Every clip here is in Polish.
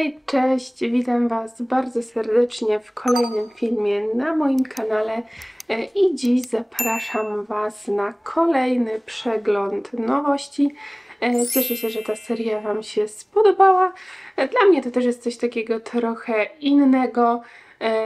Hej, cześć, witam Was bardzo serdecznie w kolejnym filmie na moim kanale e, i dziś zapraszam Was na kolejny przegląd nowości. E, cieszę się, że ta seria Wam się spodobała. E, dla mnie to też jest coś takiego trochę innego.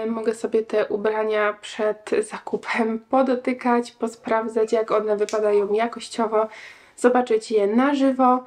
Mogę sobie te ubrania przed zakupem podotykać, posprawdzać jak one wypadają jakościowo, zobaczyć je na żywo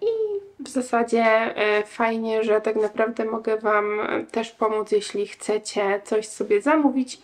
i w zasadzie e, fajnie, że tak naprawdę mogę Wam też pomóc, jeśli chcecie coś sobie zamówić.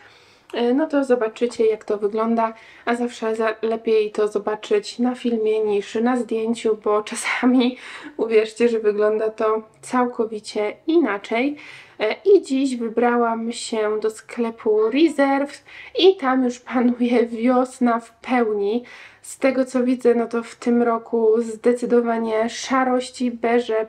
E, no to zobaczycie jak to wygląda, a zawsze za lepiej to zobaczyć na filmie niż na zdjęciu, bo czasami uwierzcie, że wygląda to całkowicie inaczej. E, I dziś wybrałam się do sklepu Reserve i tam już panuje wiosna w pełni. Z tego co widzę, no to w tym roku zdecydowanie szarości, beże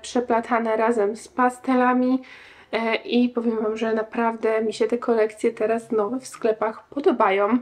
przeplatane razem z pastelami e, i powiem Wam, że naprawdę mi się te kolekcje teraz nowe w sklepach podobają.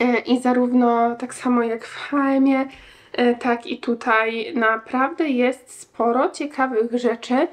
E, I zarówno tak samo jak w H&M, tak i tutaj naprawdę jest sporo ciekawych rzeczy.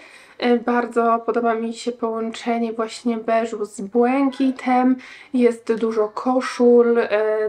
Bardzo podoba mi się połączenie właśnie beżu z błękitem. Jest dużo koszul,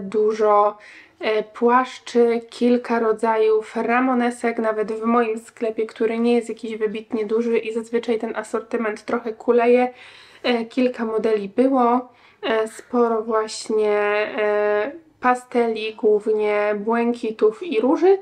dużo płaszczy, kilka rodzajów ramonesek, nawet w moim sklepie, który nie jest jakiś wybitnie duży i zazwyczaj ten asortyment trochę kuleje. E, kilka modeli było, e, sporo właśnie pasteli, głównie błękitów i róży.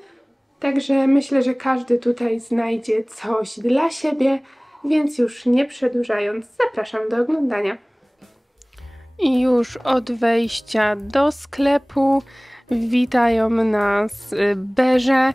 Także myślę, że każdy tutaj znajdzie coś dla siebie, więc już nie przedłużając, zapraszam do oglądania. I już od wejścia do sklepu Witają nas y, beże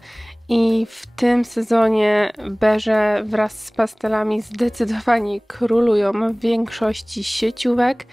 i w tym sezonie beże wraz z pastelami zdecydowanie królują w większości sieciówek.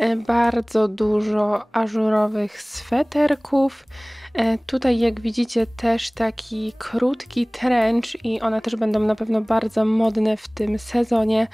Y, bardzo dużo ażurowych sweterków. Y, tutaj jak widzicie też taki krótki trench i one też będą na pewno bardzo modne w tym sezonie.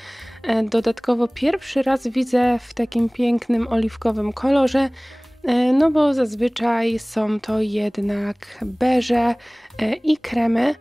Dodatkowo pierwszy raz widzę w takim pięknym oliwkowym kolorze no bo zazwyczaj są to jednak beże e, i kremy.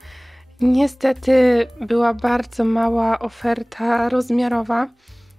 Niestety była bardzo mała oferta rozmiarowa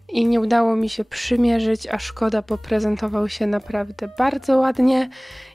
i nie udało mi się przymierzyć, a szkoda, bo prezentował się naprawdę bardzo ładnie.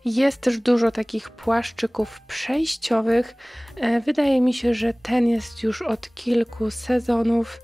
Jest też dużo takich płaszczyków przejściowych. E, wydaje mi się, że ten jest już od kilku sezonów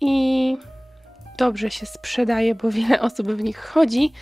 i dobrze się sprzedaje, bo wiele osób w nich chodzi.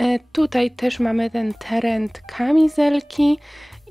E, tutaj też mamy ten trend kamizelki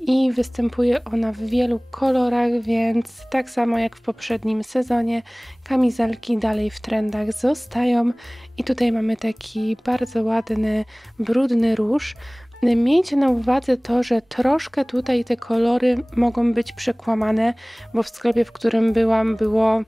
i występuje ona w wielu kolorach, więc tak samo jak w poprzednim sezonie kamizelki dalej w trendach zostają i tutaj mamy taki bardzo ładny, brudny róż. Miejcie na uwadze to, że troszkę tutaj te kolory mogą być przekłamane, bo w sklepie, w którym byłam, było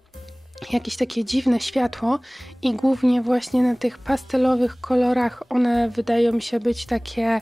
jakieś takie dziwne światło i głównie właśnie na tych pastelowych kolorach one wydają mi się być takie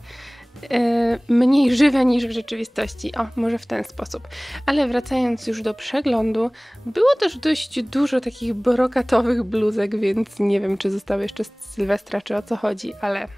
e, mniej żywe niż w rzeczywistości. O, może w ten sposób. Ale wracając już do przeglądu, było też dość dużo takich brokatowych bluzek, więc nie wiem, czy zostały jeszcze z Sylwestra, czy o co chodzi, ale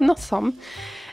no są.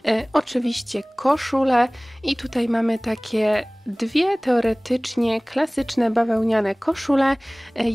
E, oczywiście koszule i tutaj mamy takie dwie teoretycznie klasyczne bawełniane koszule, e,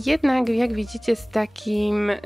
jednak jak widzicie z takim e,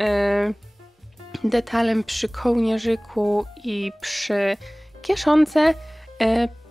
detalem przy kołnierzyku i przy kieszonce.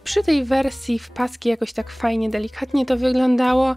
Przy tej wersji w paski jakoś tak fajnie, delikatnie to wyglądało.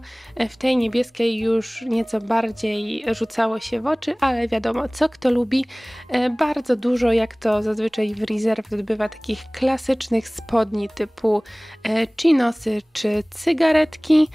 W tej niebieskiej już nieco bardziej rzucało się w oczy, ale wiadomo, co kto lubi. E, bardzo dużo, jak to zazwyczaj w Reserve bywa takich klasycznych spodni typu e, chinosy czy cygaretki.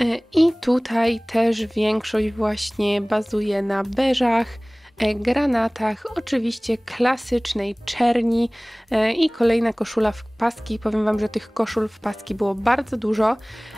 E, I tutaj też większość właśnie bazuje na beżach, E, granatach, oczywiście klasycznej czerni e, i kolejna koszula w paski. Powiem Wam, że tych koszul w paski było bardzo dużo.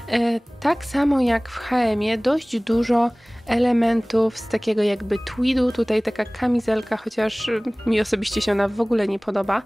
E, tak samo jak w H&M dość dużo elementów z takiego jakby tweedu, tutaj taka kamizelka, chociaż mi osobiście się ona w ogóle nie podoba.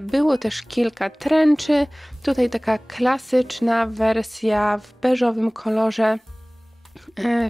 Było też kilka trenczy, tutaj taka klasyczna wersja w beżowym kolorze e,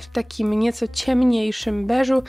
w takim nieco ciemniejszym beżu.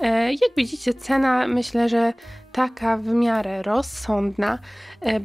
E, jak widzicie, cena myślę, że taka w miarę rozsądna.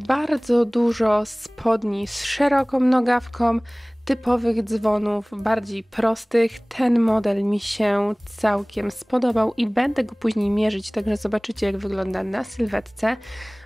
Bardzo dużo spodni z szeroką nogawką, typowych dzwonów, bardziej prostych. Ten model mi się całkiem spodobał i będę go później mierzyć, także zobaczycie jak wygląda na sylwetce.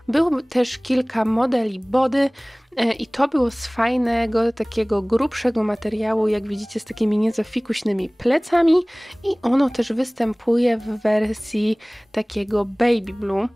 Było też kilka modeli body e, i to było z fajnego, takiego grubszego materiału, jak widzicie, z takimi nieco fikuśnymi plecami i ono też występuje w wersji takiego baby blue.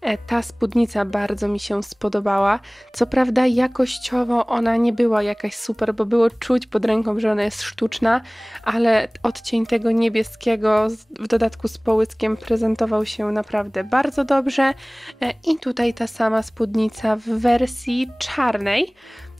E, ta spódnica bardzo mi się spodobała. Co prawda, jakościowo ona nie była jakaś super, bo było czuć pod ręką, że ona jest sztuczna, ale odcień tego niebieskiego w dodatku z połyskiem prezentował się naprawdę bardzo dobrze. E, I tutaj ta sama spódnica w wersji czarnej.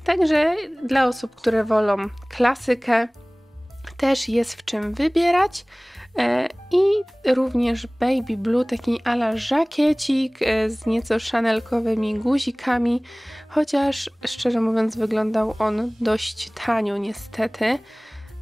Także dla osób, które wolą klasykę, też jest w czym wybierać. E, I również Baby Blue, taki ala żakiecik e, z nieco szanelkowymi guzikami, chociaż szczerze mówiąc wyglądał on dość tanio niestety.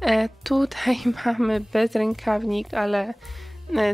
E, tutaj mamy bezrękawnik, ale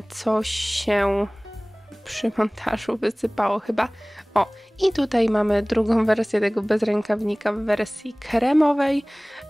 coś się przy montażu wysypało chyba. O, i tutaj mamy drugą wersję tego bezrękawnika w wersji kremowej.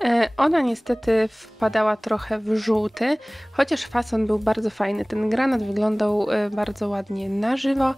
E, ona niestety wpadała trochę w żółty, chociaż fason był bardzo fajny. Ten granat wyglądał e, bardzo ładnie na żywo.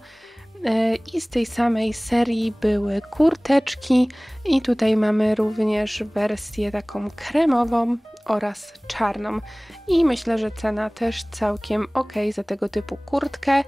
E, I z tej samej serii były kurteczki i tutaj mamy również wersję taką kremową oraz czarną. I myślę, że cena też całkiem ok za tego typu kurtkę.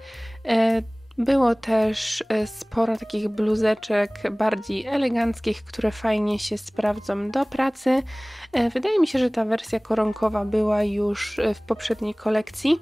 Było też e, sporo takich bluzeczek bardziej eleganckich, które fajnie się sprawdzą do pracy. E, wydaje mi się, że ta wersja koronkowa była już e, w poprzedniej kolekcji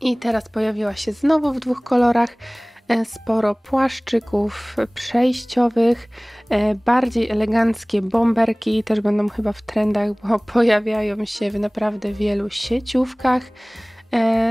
i teraz pojawiła się znowu w dwóch kolorach. Sporo płaszczyków przejściowych, bardziej eleganckie bomberki też będą chyba w trendach, bo pojawiają się w naprawdę wielu sieciówkach.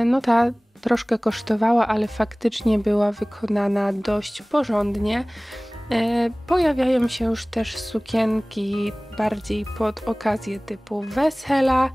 No ta troszkę kosztowała, ale faktycznie była wykonana dość porządnie. E, pojawiają się już też sukienki bardziej pod okazję typu wesela, e,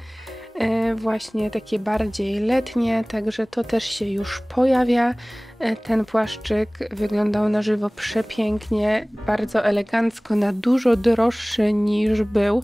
właśnie takie bardziej letnie, także to też się już pojawia. E, ten płaszczyk wyglądał na żywo przepięknie, bardzo elegancko, na dużo droższy niż był.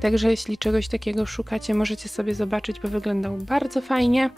Także jeśli czegoś takiego szukacie, możecie sobie zobaczyć, bo wyglądał bardzo fajnie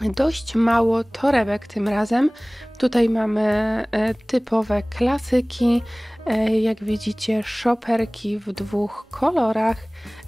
dość mało torebek tym razem. Tutaj mamy e, typowe klasyki, e, jak widzicie szoperki w dwóch kolorach,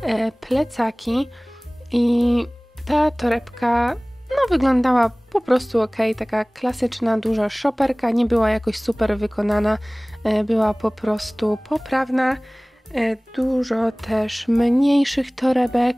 e, plecaki i ta torebka no, wyglądała po prostu ok, taka klasyczna, duża szoperka, nie była jakoś super wykonana, była po prostu poprawna. Dużo też mniejszych torebek,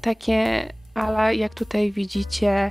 takie ale jak tutaj widzicie e,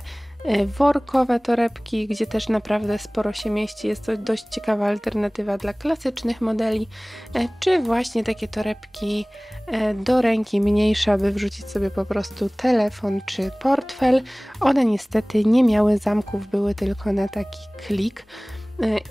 workowe torebki, gdzie też naprawdę sporo się mieści. Jest to dość ciekawa alternatywa dla klasycznych modeli, e, czy właśnie takie torebki e, do ręki mniejsze, aby wrzucić sobie po prostu telefon czy portfel. One niestety nie miały zamków, były tylko na taki klik.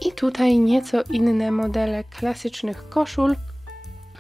I tutaj nieco inne modele klasycznych koszul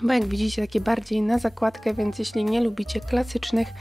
bo jak widzicie takie bardziej na zakładkę, więc jeśli nie lubicie klasycznych, e,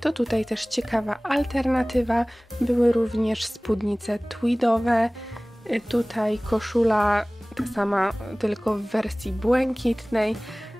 to tutaj też ciekawa alternatywa. Były również spódnice tweedowe, e, tutaj koszula ta sama, tylko w wersji błękitnej.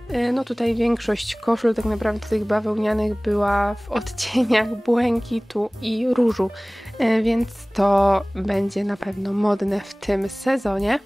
E, no tutaj większość koszul tak naprawdę tych bawełnianych była w odcieniach błękitu i różu, więc to będzie na pewno modne w tym sezonie.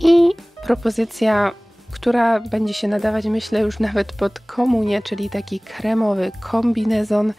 I propozycja która będzie się nadawać, myślę, już nawet pod komunię, czyli taki kremowy kombinezon,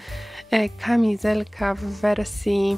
e, kamizelka w wersji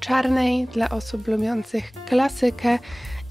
czarnej dla osób lubiących klasykę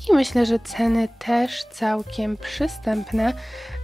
i myślę, że ceny też całkiem przystępne.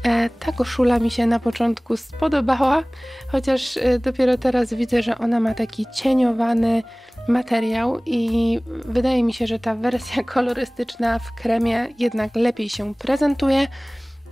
E, ta koszula mi się na początku spodobała, chociaż e, dopiero teraz widzę, że ona ma taki cieniowany materiał i wydaje mi się, że ta wersja kolorystyczna w kremie jednak lepiej się prezentuje.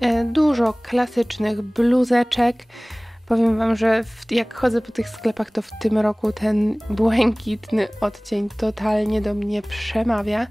E, dużo klasycznych bluzeczek. Powiem Wam, że w, jak chodzę po tych sklepach, to w tym roku ten błękitny odcień totalnie do mnie przemawia.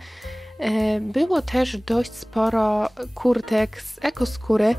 Było też dość sporo kurtek z ekoskóry,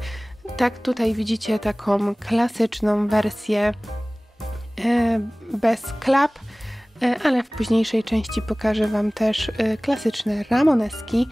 Tak, tutaj widzicie taką klasyczną wersję e, bez klap, e, ale w późniejszej części pokażę Wam też e, klasyczne ramoneski.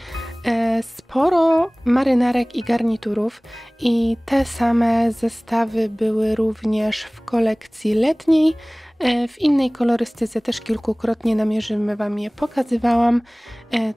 Sporo marynarek i garniturów i te same zestawy były również w kolekcji letniej. W innej kolorystyce też kilkukrotnie namierzymy Wam je pokazywałam.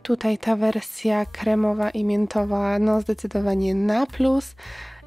Tutaj ta wersja kremowa i miętowa no zdecydowanie na plus.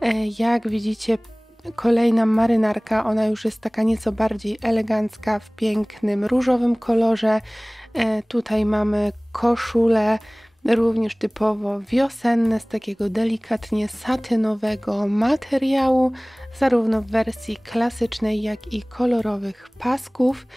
E, jak widzicie, kolejna marynarka, ona już jest taka nieco bardziej elegancka w pięknym różowym kolorze. E, tutaj mamy koszulę również typowo wiosenne, z takiego delikatnie satynowego materiału, zarówno w wersji klasycznej, jak i kolorowych pasków.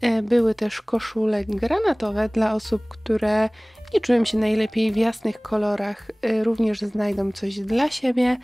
E, były też koszule granatowe dla osób, które nie czują się najlepiej w jasnych kolorach, e, również znajdą coś dla siebie.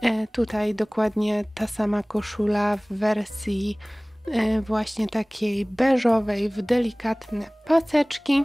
E, tutaj dokładnie ta sama koszula w wersji właśnie takiej beżowej, w delikatne paseczki.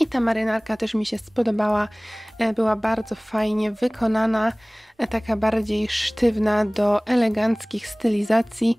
I ta marynarka też mi się spodobała, była bardzo fajnie wykonana, taka bardziej sztywna do eleganckich stylizacji,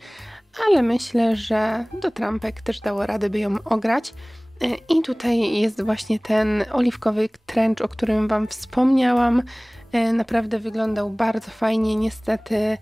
ale myślę, że do trampek też dało radę, by ją ograć. E, I tutaj jest właśnie ten oliwkowy trench, o którym Wam wspomniałam. E, naprawdę wyglądał bardzo fajnie. Niestety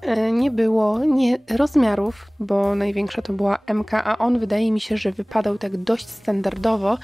e, nie było nie, rozmiarów, bo największa to była MK, a on wydaje mi się, że wypadał tak dość standardowo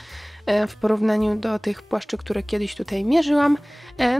w porównaniu do tych płaszczy, które kiedyś tutaj mierzyłam.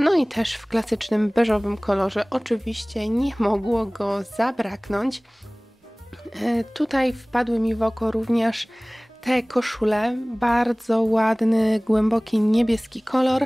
No i też w klasycznym beżowym kolorze. Oczywiście nie mogło go zabraknąć. E, tutaj wpadły mi w oko również te koszule, bardzo ładny, głęboki niebieski kolor,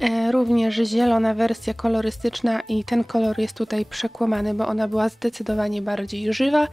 e, również zielona wersja kolorystyczna i ten kolor jest tutaj przekłamany, bo ona była zdecydowanie bardziej żywa,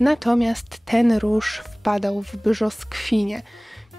natomiast ten róż wpadał w brzoskwinie.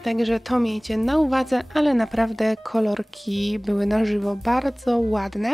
Także to miejcie na uwadze, ale naprawdę kolorki były na żywo bardzo ładne.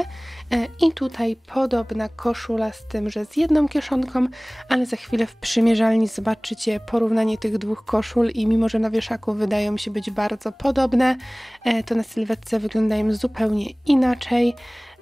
E, I tutaj podobna koszula z tym, że z jedną kieszonką, ale za chwilę w przymierzalni zobaczycie porównanie tych dwóch koszul i mimo, że na wieszaku wydają się być bardzo podobne, e, to na sylwetce wyglądają zupełnie inaczej.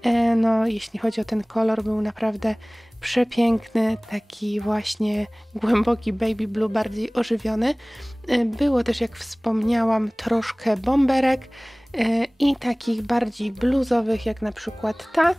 E, no, jeśli chodzi o ten kolor, był naprawdę przepiękny, taki właśnie głęboki baby blue, bardziej ożywiony. E, było też, jak wspomniałam, troszkę bomberek e, i takich bardziej bluzowych, jak na przykład ta,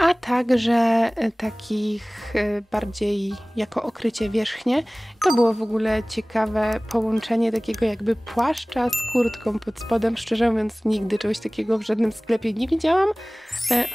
a także e, takich bardziej jako okrycie wierzchnie. To było w ogóle ciekawe połączenie takiego jakby płaszcza z kurtką pod spodem. Szczerze mówiąc, nigdy czegoś takiego w żadnym sklepie nie widziałam,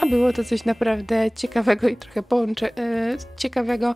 a było to coś naprawdę ciekawego i trochę połącze ciekawego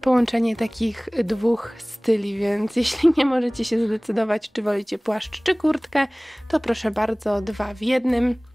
połączenie takich dwóch styli, więc jeśli nie możecie się zdecydować, czy wolicie płaszcz czy kurtkę, to proszę bardzo, dwa w jednym.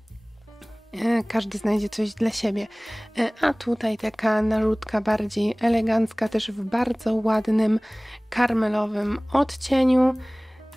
E, każdy znajdzie coś dla siebie. E, a tutaj taka narzutka bardziej elegancka, też w bardzo ładnym karmelowym odcieniu.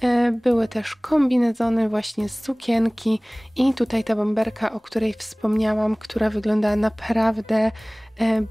E, były też kombinezony, właśnie sukienki i tutaj ta bomberka, o której wspomniałam, która wygląda naprawdę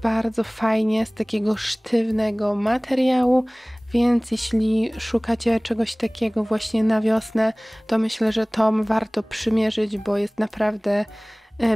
bardzo fajnie z takiego sztywnego materiału, więc jeśli szukacie czegoś takiego właśnie na wiosnę, to myślę, że Tom warto przymierzyć, bo jest naprawdę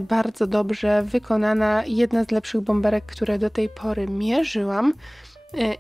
bardzo dobrze wykonana. Jedna z lepszych bomberek, które do tej pory mierzyłam.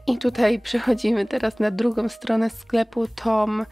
I tutaj przechodzimy teraz na drugą stronę sklepu, Tom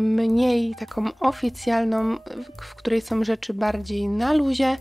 mniej taką oficjalną, w której są rzeczy bardziej na luzie.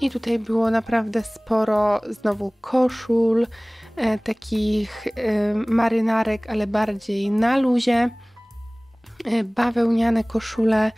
I tutaj było naprawdę sporo znowu koszul, e, takich marynarek, ale bardziej na luzie, e, bawełniane koszule,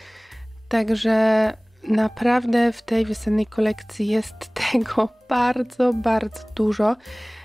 także naprawdę w tej wiosennej kolekcji jest tego bardzo, bardzo dużo.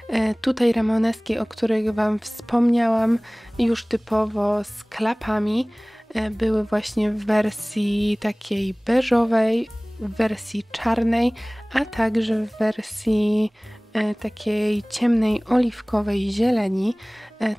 E, tutaj ramoneski, o których Wam wspomniałam, już typowo z klapami, e, były właśnie w wersji takiej beżowej, w wersji czarnej, a także w wersji takiej ciemnej, oliwkowej zieleni.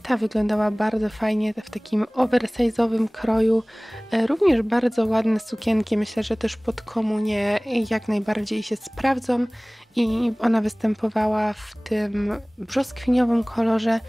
Ta wyglądała bardzo fajnie w takim oversize'owym kroju. Również bardzo ładne sukienki, myślę, że też pod komunie jak najbardziej się sprawdzą i ona występowała w tym brzoskwiniowym kolorze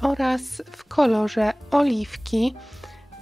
oraz w kolorze oliwki.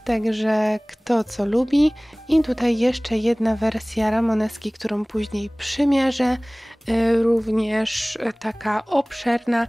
także kto co lubi. I tutaj jeszcze jedna wersja Ramoneski, którą później przymierzę, również taka obszerna,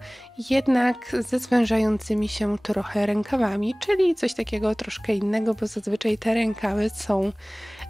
jednak ze zwężającymi się trochę rękawami, czyli coś takiego troszkę innego, bo zazwyczaj te rękawy są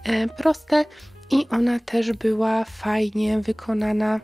y, proste i ona też była fajnie wykonana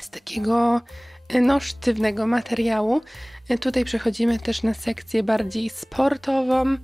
z takiego no, sztywnego materiału. Tutaj przechodzimy też na sekcję bardziej sportową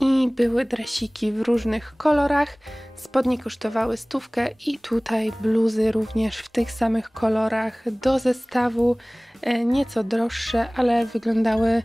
i były dresiki w różnych kolorach. Spodnie kosztowały stówkę i tutaj bluzy również w tych samych kolorach do zestawu, e, nieco droższe, ale wyglądały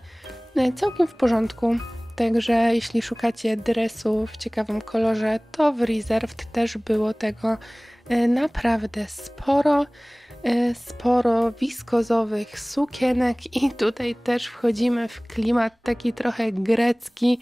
e, całkiem w porządku. Także jeśli szukacie dresu w ciekawym kolorze, to w Reserved też było tego naprawdę sporo. E, sporo wiskozowych sukienek i tutaj też wchodzimy w klimat taki trochę grecki,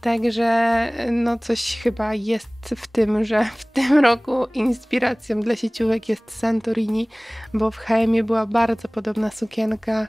Także no coś chyba jest w tym, że w tym roku inspiracją dla sieciówek jest Santorini, bo w HM była bardzo podobna sukienka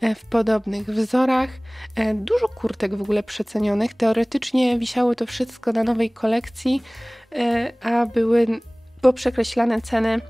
e, w podobnych wzorach. E, dużo kurtek w ogóle przecenionych. Teoretycznie wisiało to wszystko na nowej kolekcji, a były poprzekreślane ceny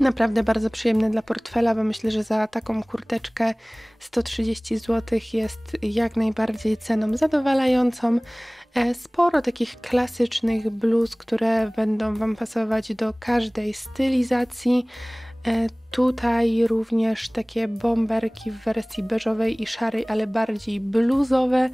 Naprawdę bardzo przyjemne dla portfela, bo myślę, że za taką kurteczkę 130 zł jest jak najbardziej ceną zadowalającą. E, sporo takich klasycznych bluz, które będą Wam pasować do każdej stylizacji. E, tutaj również takie bomberki w wersji beżowej i szarej, ale bardziej bluzowe,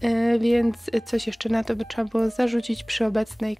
e, więc coś jeszcze na to by trzeba było zarzucić przy obecnej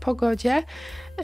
pogodzie.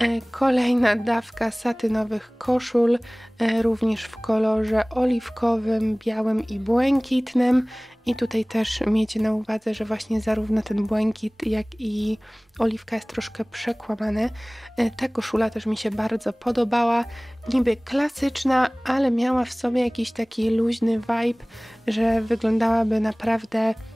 E, kolejna dawka satynowych koszul, e, również w kolorze oliwkowym, białym i błękitnym. I tutaj też miejcie na uwadze, że właśnie zarówno ten błękit, jak i oliwka jest troszkę przekłamany. E, ta koszula też mi się bardzo podobała. Niby klasyczna, ale miała w sobie jakiś taki luźny vibe, że wyglądałaby naprawdę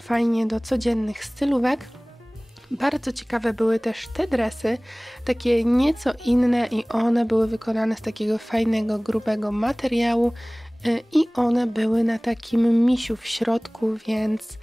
fajnie do codziennych stylówek. Bardzo ciekawe były też te dresy, takie nieco inne i one były wykonane z takiego fajnego, grubego materiału y, i one były na takim misiu w środku, więc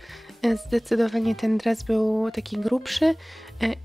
y, zdecydowanie ten dres był taki grubszy. Y,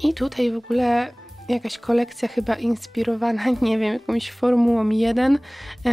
i tutaj w ogóle jakaś kolekcja chyba inspirowana, nie wiem, jakąś Formułą 1,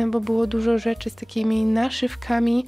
bo było dużo rzeczy z takimi naszywkami,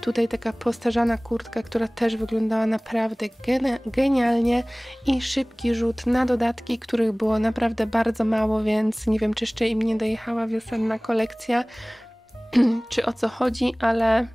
tutaj taka postarzana kurtka, która też wyglądała naprawdę genialnie i szybki rzut na dodatki, których było naprawdę bardzo mało, więc nie wiem, czy jeszcze im nie dojechała wiosenna kolekcja, czy o co chodzi, ale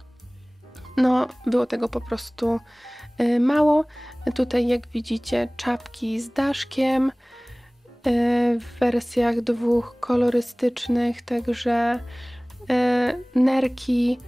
no było tego po prostu e, mało. Tutaj jak widzicie czapki z daszkiem e, w wersjach dwóch kolorystycznych, także nerki,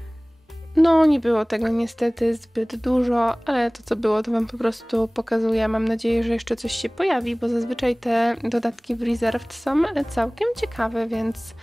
no, nie było tego niestety zbyt dużo, ale to co było, to Wam po prostu pokazuję. Mam nadzieję, że jeszcze coś się pojawi, bo zazwyczaj te dodatki w Reserved są całkiem ciekawe, więc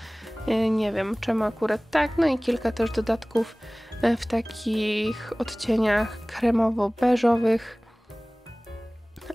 e, nie wiem czemu akurat tak. No i kilka też dodatków e, w takich odcieniach kremowo-beżowych,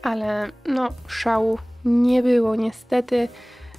ale no szału nie było niestety,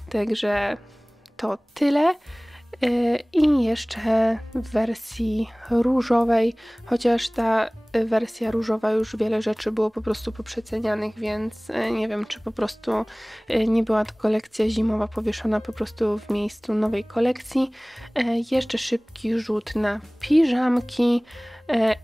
także to tyle. E, I jeszcze w wersji różowej, chociaż ta wersja różowa już wiele rzeczy było po prostu poprzecenianych, więc e, nie wiem, czy po prostu e, nie była to kolekcja zimowa powieszona po prostu w miejscu nowej kolekcji. Jeszcze szybki rzut na piżamki.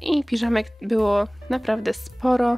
I piżamek było naprawdę sporo.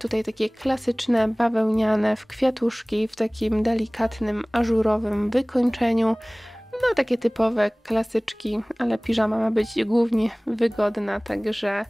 Tutaj takie klasyczne, bawełniane w kwiatuszki, w takim delikatnym, ażurowym wykończeniu. No takie typowe klasyczki, ale piżama ma być głównie wygodna, także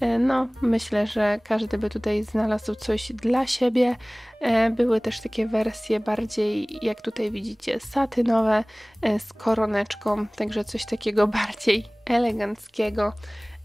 e, no myślę, że każdy by tutaj znalazł coś dla siebie. E, były też takie wersje bardziej, jak tutaj widzicie, satynowe e, z koroneczką, także coś takiego bardziej eleganckiego.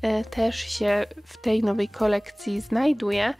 E, też się w tej nowej kolekcji znajduje.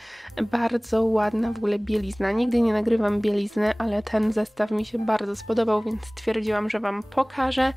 Bardzo ładna w ogóle bielizna. Nigdy nie nagrywam bielizny, ale ten zestaw mi się bardzo spodobał, więc stwierdziłam, że Wam pokażę.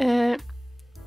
E,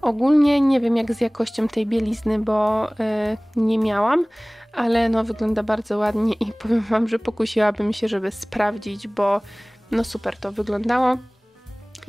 ogólnie nie wiem jak z jakością tej bielizny, bo e, nie miałam, ale no wygląda bardzo ładnie i powiem Wam, że pokusiłabym się, żeby sprawdzić, bo no super to wyglądało.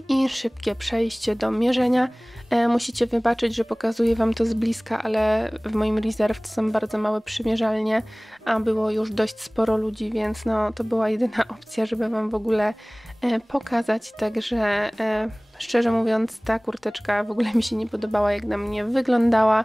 I szybkie przejście do mierzenia. E, musicie wybaczyć, że pokazuję Wam to z bliska, ale w moim rezerw to są bardzo małe przymierzalnie, a było już dość sporo ludzi, więc no, to była jedyna opcja, żeby Wam w ogóle e, pokazać, także e, szczerze mówiąc ta kurteczka w ogóle mi się nie podobała, jak na mnie wyglądała.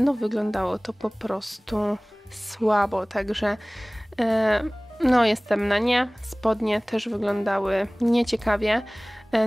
No wyglądało to po prostu słabo, także no jestem na nie. Spodnie też wyglądały nieciekawie.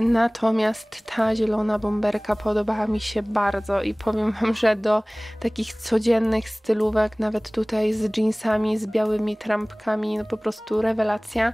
Natomiast ta zielona bomberka podobała mi się bardzo i powiem Wam, że do takich codziennych stylówek, nawet tutaj z jeansami, z białymi trampkami, no po prostu rewelacja.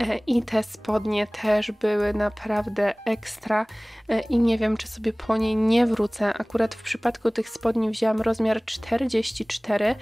E, I te spodnie też były naprawdę ekstra e, i nie wiem, czy sobie po niej nie wrócę. Akurat w przypadku tych spodni wzięłam rozmiar 44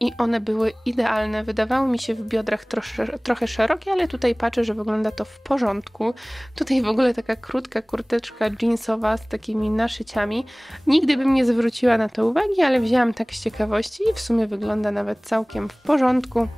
i one były idealne. Wydawały mi się w biodrach trosze, trochę szerokie, ale tutaj patrzę, że wygląda to w porządku. Tutaj w ogóle taka krótka kurteczka jeansowa z takimi naszyciami. Nigdy bym nie zwróciła na to uwagi, ale wzięłam tak z ciekawości i w sumie wygląda nawet całkiem w porządku.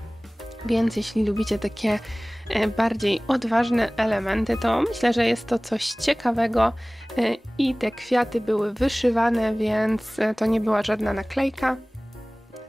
Więc jeśli lubicie takie e, bardziej odważne elementy, to myślę, że jest to coś ciekawego e, i te kwiaty były wyszywane, więc e, to nie była żadna naklejka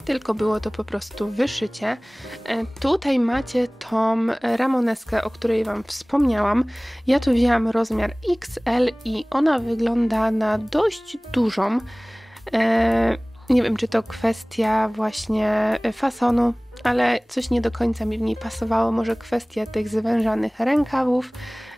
tylko było to po prostu wyszycie. E, tutaj macie tą ramoneskę, o której Wam wspomniałam. Ja tu wzięłam rozmiar XL i ona wygląda na dość dużą. E, nie wiem, czy to kwestia właśnie fasonu, ale coś nie do końca mi w niej pasowało. Może kwestia tych zwężanych rękawów.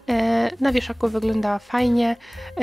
E, na wieszaku wyglądała fajnie,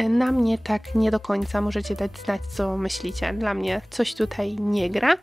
na mnie tak nie do końca. Możecie dać znać, co myślicie. Dla mnie coś tutaj nie gra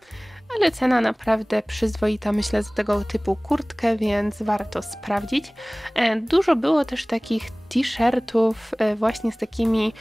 ale cena naprawdę przyzwoita, myślę, za tego typu kurtkę, więc warto sprawdzić. E, dużo było też takich t-shirtów e, właśnie z takimi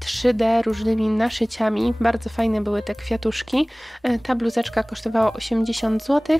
3D e, różnymi naszyciami. Bardzo fajne były te kwiatuszki. Ta bluzeczka kosztowała 80 zł,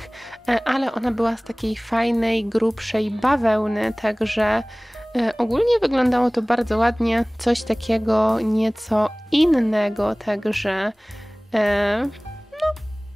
ale ona była z takiej fajnej, grubszej bawełny, także ogólnie wyglądało to bardzo ładnie. Coś takiego nieco innego, także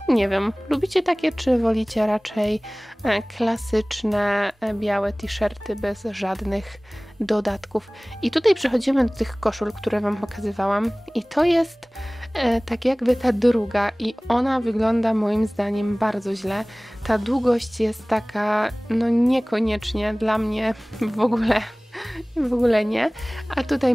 nie wiem, lubicie takie, czy wolicie raczej e, klasyczne e, białe t-shirty bez żadnych dodatków? I tutaj przechodzimy do tych koszul, które Wam pokazywałam, i to jest e, tak jakby ta druga, i ona wygląda moim zdaniem bardzo źle. Ta długość jest taka, no niekoniecznie dla mnie w ogóle w ogóle nie. A tutaj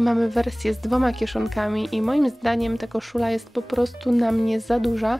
mamy wersję z dwoma kieszonkami i moim zdaniem ta koszula jest po prostu na mnie za duża,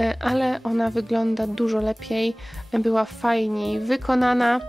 E, ale ona wygląda dużo lepiej, była fajniej wykonana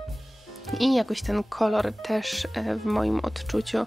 i jakoś ten kolor też e, w moim odczuciu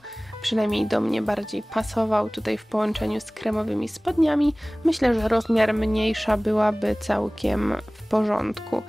przynajmniej do mnie bardziej pasował tutaj w połączeniu z kremowymi spodniami. Myślę, że rozmiar mniejsza byłaby całkiem w porządku.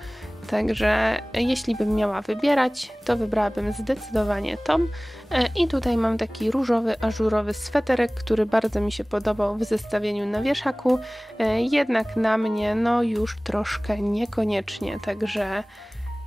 Także jeśli bym miała wybierać, to wybrałabym zdecydowanie Tom. E, I tutaj mam taki różowy, ażurowy sweterek, który bardzo mi się podobał w zestawieniu na wieszaku. E, jednak na mnie no już troszkę niekoniecznie, także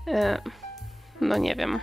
e, no nie wiem.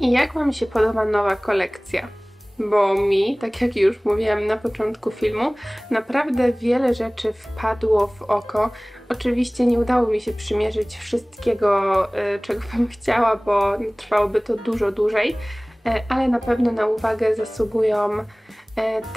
I jak Wam się podoba nowa kolekcja? Bo mi, tak jak już mówiłam na początku filmu, naprawdę wiele rzeczy wpadło w oko. Oczywiście nie udało mi się przymierzyć wszystkiego, y, czego bym chciała, bo trwałoby to dużo dłużej, y, ale na pewno na uwagę zasługują y,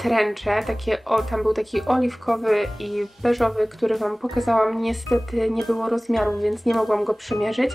tręcze, takie, o, tam był taki oliwkowy i beżowy, który Wam pokazałam, niestety nie było rozmiaru, więc nie mogłam go przymierzyć,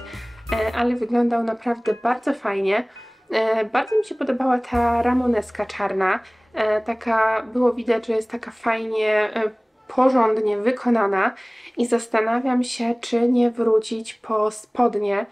ale wyglądał naprawdę bardzo fajnie. E, bardzo mi się podobała ta ramoneska czarna. E, taka, było widać, że jest taka fajnie, e, porządnie wykonana i zastanawiam się, czy nie wrócić po spodnie,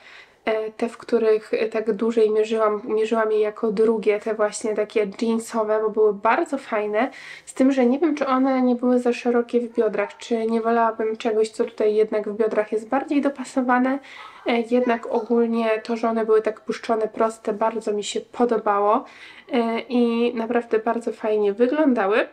te, w których tak dłużej mierzyłam, mierzyłam je jako drugie, te właśnie takie jeansowe, bo były bardzo fajne, z tym, że nie wiem, czy one nie były za szerokie w biodrach, czy nie wolałabym czegoś, co tutaj jednak w biodrach jest bardziej dopasowane, jednak ogólnie to, że one były tak puszczone, proste, bardzo mi się podobało e, i naprawdę bardzo fajnie wyglądały.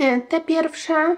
E, te pierwsze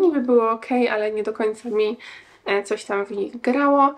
niby były ok, ale nie do końca mi coś tam w nich grało.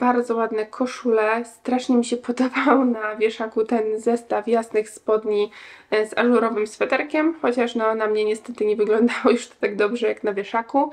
Bardzo ładne koszule. Strasznie mi się podobał na wieszaku ten zestaw jasnych spodni z ażurowym sweterkiem, chociaż no, na mnie niestety nie wyglądało już to tak dobrze jak na wieszaku.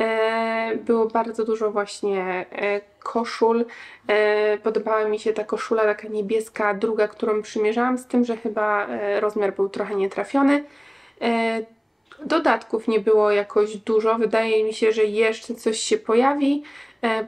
E, Było bardzo dużo właśnie e, koszul. E, Podobała mi się ta koszula taka niebieska, druga, którą przymierzałam, z tym, że chyba rozmiar był trochę nietrafiony. Dodatków nie było jakoś dużo. Wydaje mi się, że jeszcze coś się pojawi,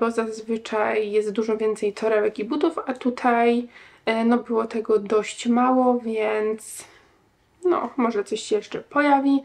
bo zazwyczaj jest dużo więcej torebek i butów, a tutaj no było tego dość mało, więc no może coś się jeszcze pojawi.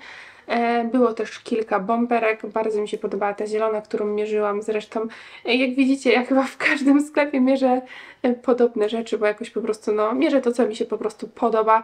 E, Było też kilka bomberek, bardzo mi się podobała ta zielona, którą mierzyłam zresztą. e, Jak widzicie, ja chyba w każdym sklepie mierzę e, podobne rzeczy, bo jakoś po prostu, no, mierzę to, co mi się po prostu podoba.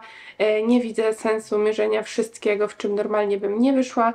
Nie widzę sensu mierzenia wszystkiego, w czym normalnie bym nie wyszła.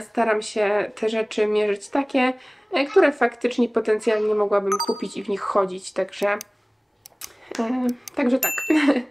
Staram się te rzeczy mierzyć takie, które faktycznie potencjalnie mogłabym kupić i w nich chodzić, także Także tak.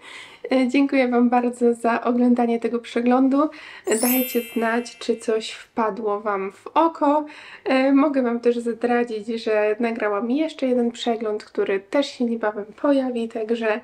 E, Dziękuję Wam bardzo za oglądanie tego przeglądu. E, Dajcie znać, czy coś wpadło Wam w oko. E, Mogę Wam też zdradzić, że nagrałam jeszcze jeden przegląd, który też się niebawem pojawi, także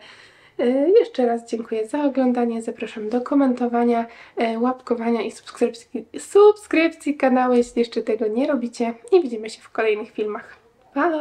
e, jeszcze raz dziękuję za oglądanie. Zapraszam do komentowania, e, łapkowania i subskrypcji, subskrypcji kanału, jeśli jeszcze tego nie robicie. I widzimy się w kolejnych filmach. Pa!